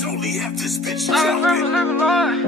solely have this bitch I can jumping. live, live a life.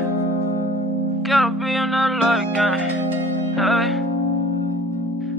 Gotta be in that light game. Hey,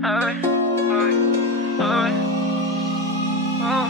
hey, hey, hey. Oh.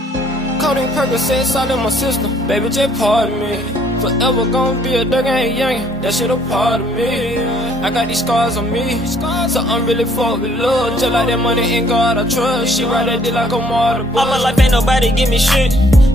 Codeine Percocets all in my system. Baby, just pardon me. Forever gonna be a dog, ain't young. That shit a part of me. I got these scars on me. So I'm really fucked with love. Just like that money in God, I trust. She ride that dick like a martyr. All my life ain't nobody give me shit.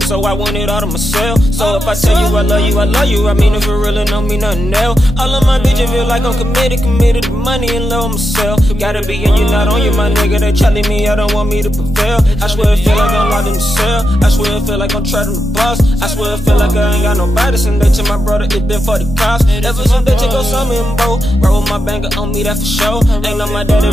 So I want it all to myself. So if I tell you I love you, I love you. I mean it for real and don't mean nothing else. All of my mm-hmm. bitches feel like I'm committed, committed to money and love myself. Gotta be in you, not on you, my nigga. They telling me I don't want me to prevail. I swear it feel like I'm locked in the cell. I swear it feel like I'm trapped in the boss. I swear it feel like I ain't got nobody. Send that to my brother, it been for the cops. Ever since they take go some in both. Roll with my banger on me, that for sure. Ain't no my daddy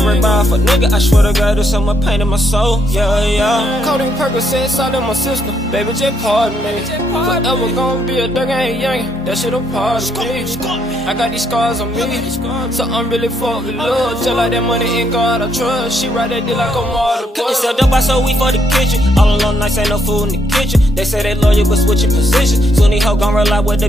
work by for nigga. I swear to God, there's so much pain in my soul. Yeah, yeah. Codeine Percocets all in my system. Baby, just pardon me. Forever gonna be a dog, ain't young. That shit a part of me. I got these scars on me. So I'm really fucked with love. Just like that money in God, I trust. She ride that dick like a martyr. Couldn't sell dope, I sold weed for the kitchen. All alone nights, ain't no food in the kitchen. They say they loyal, but switching positions. Soon these hoes gon' realize what they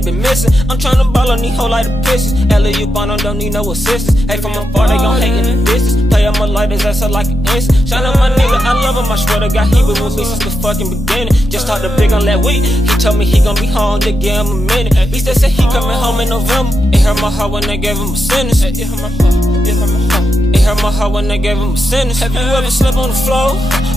been missing. I'm tryna ball on these hoes like the Pistons. Ellie, you on them, don't need no assistance. Hey, from afar, they gon' hate in the distance. Play on my light, up like an instant. Shout out my nigga, I love him. I swear to God, he been with me since the fucking beginning. Just talked to big on that week. He told me he gon' be home, just give him a minute. Bitch, they said he coming home in November. It hurt my heart when they gave him a sentence. It hurt my heart, it hurt my heart. It hurt my heart when they gave him a sentence. Have you ever slept on the floor?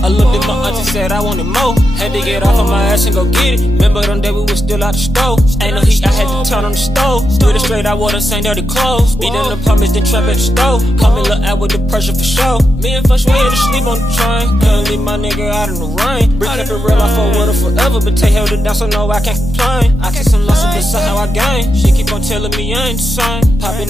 I looked at my auntie, said I wanted more. Had to get off of my ass and go get it. Remember them days we was still out the stove. Ain't no heat, I had to turn on the stove. Do it straight, I wore the same dirty clothes. Beat in the apartments, then trap at the stove. Call me look out with the pressure for show. Me and Fush, we had to sleep on the train. Couldn't leave my nigga out in the rain. Brick kept it real, I fought with her forever. But take held it down, so no, I can't complain. I take some losses, but somehow I gain. She keep on telling me I ain't the same. Poppin'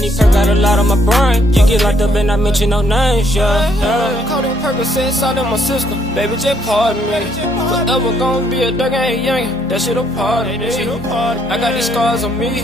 these perk got a lot on my brain. You get locked up and I mention no names, yeah. yeah. Codeine Percocets all in my system. Baby, just pardon me. Forever gonna be a dog, ain't young. That shit a part I got these scars on me.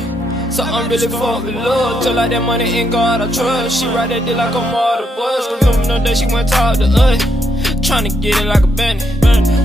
So I'm really fucked with love. Just like that money in God, I trust. She ride that dick like a martyr bus. Remember no day she went talk to us. Tryna get it like a bandit.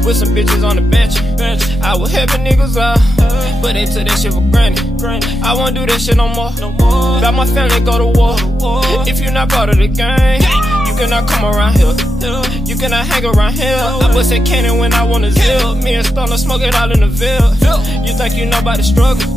With some bitches on the bench. I was helping niggas out. But they took that shit for granted. I won't do that shit no more. No more. Got my family go to war. If you're not part of the gang, you cannot come around here. You cannot hang around here. I bust a cannon when I wanna zip. Me and Stoner smoke it out in the Ville. You think you know about the struggle?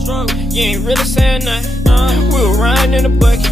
You ain't really saying nothing. We were riding in the bucket.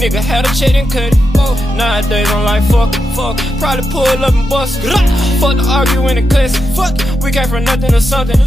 Nigga had a check and cut it. Oh, nowadays I'm like fuck fuck. Probably pull up and bust. Fuck the arguing and cussing. Fuck. We came from nothing to something.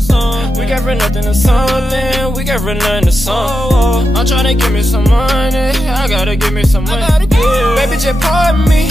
We came from nothing to something. We came from nothing to something. I'm tryna give me some money. I gotta give me some money. Baby, just pardon me.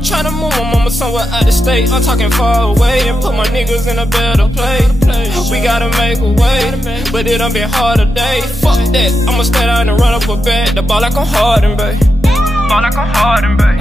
Tryna move my mama somewhere out the state. I'm talking far away and put my niggas in a better place. We gotta make a way, but it done been hard today. Fuck that, I'ma stay down and run up a bed. The ball like I'm Hardaway. Ball like I'm Hardaway.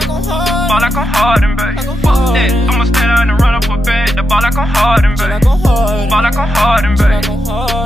Ball like I'm Hardaway. Fuck that, I'ma stay down and run up a bed. The ball like I'm Hardaway. Ball like I'm Hardaway.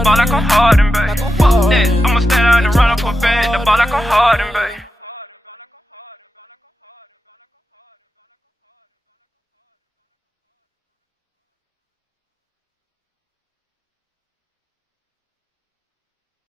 Ball like I'm Hardaway. Fuck that, I'ma stay and run up a bed. The ball like I'm Hardaway.